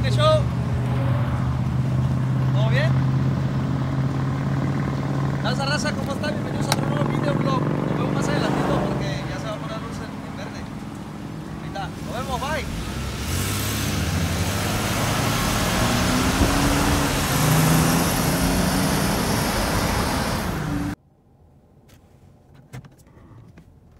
qué show. ¿Todo bien? Raza, raza, ¿cómo están? Bienvenidos a otro nuevo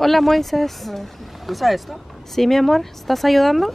Hola Moisés. ¿Usa esto? Sí, mi amor, ¿estás ayudando?